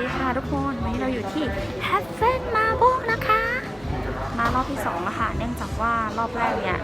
ดีค่ะทุกคน วันนี้เราอยู่ที่ h a v e n Marble นะคะ มารอบที่สองอะค่ะ เนื่องจากว่ารอบแรกเนี่ย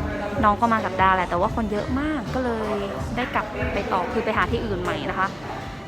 น้องก็มากับดาแหละ แต่ว่าคนเยอะมากก็เลยได้กลับไปต่อคือไปหาที่อื่นใหม่นะคะ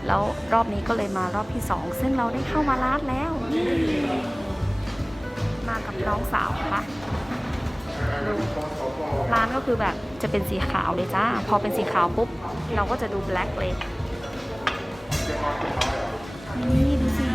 แล้วรอบนี้ก็เลยมารอบที่สองซึ่งเราได้เข้ามาร้านแล้วนี่มากับน้องสาวนะคะดูร้านก็คือแบบจะเป็นสีขาวเลยจ้า พอเป็นสีขาวปุ๊บ เราก็จะดูแบล็คเลย นี่ดูสิ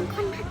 เข้มข้นมาก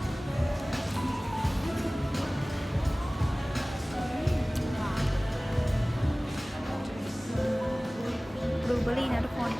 บลูเบอร์รี่นะทุกคน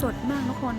สดมากทุกคน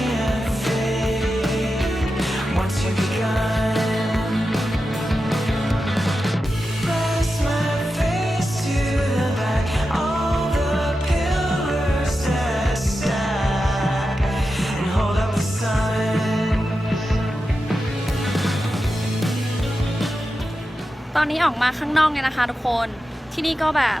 อนนี้ออกมาข้างนอกเนี่ยนะคะ ทุกคนที่นี่ก็แบบ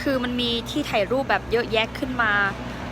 คือมันมีที่ถ่ายรูปแบบเยอะแยะขึ้นมา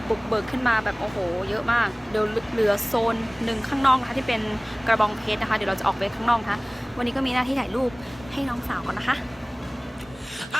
บุกเบิกขึ้นมาแบบโอ้โห เยอะมาก เดี๋ยวเหลือโซนหนึ่งข้างนอกนะคะที่เป็นกระบองเพชรนะคะ เดี๋ยวเราจะออกไปข้างนอกนะคะวันนี้ก็มีหน้าที่ถ่ายรูปให้น้องสาวก่อนนะคะ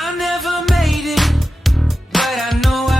I never made it, but I know I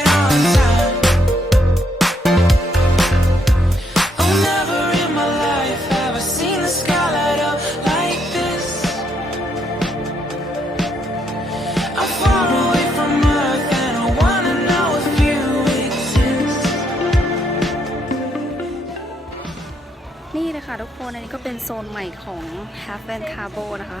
นี่เลยค่ะทุกคนอันนี้ก็เป็นโซนใหม่ของ h a v e n Cabo นะคะ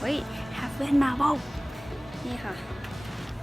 เฮ้ย h a v e n Marble นี่ค่ะ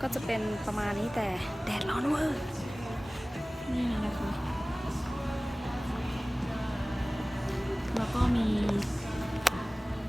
ก็จะเป็นประมาณนี้แต่แดดร้อนเวอร์นี่นะคะ แล้วก็มี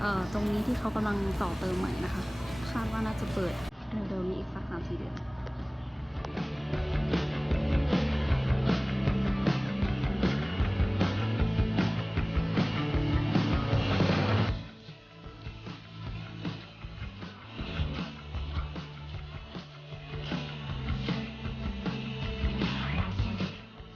เอ่อตรงนี้ที่เขากำลังต่อเติมใหม่นะคะ คาดว่าน่าจะเปิดเร็วๆนี้อีกสักสามสี่เดือน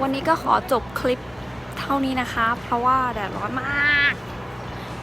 วันนี้ก็ขอจบคลิปเท่านี้นะคะ เพราะว่าแดดร้อนมาก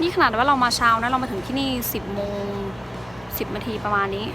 นี่ขนาดว่าเรามาเช้านะเรามาถึงที่นี่ 10โมง10นาทีประมาณนี้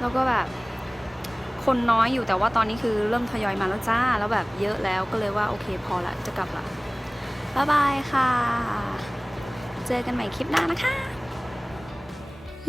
แล้วก็แบบ คนน้อยอยู่แต่ว่าตอนนี้คือเริ่มทยอยมาแล้วจ้า แล้วแบบเยอะแล้วก็เลยว่าโอเคพอละจะกลับละบ๊ายบายค่ะ เจอกันใหม่คลิปหน้านะคะ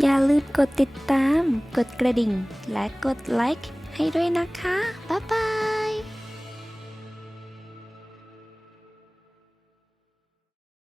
อย่าลืมกดติดตาม กดกระดิ่ง และกดไลค์ให้ด้วยนะคะ บ๊ายบาย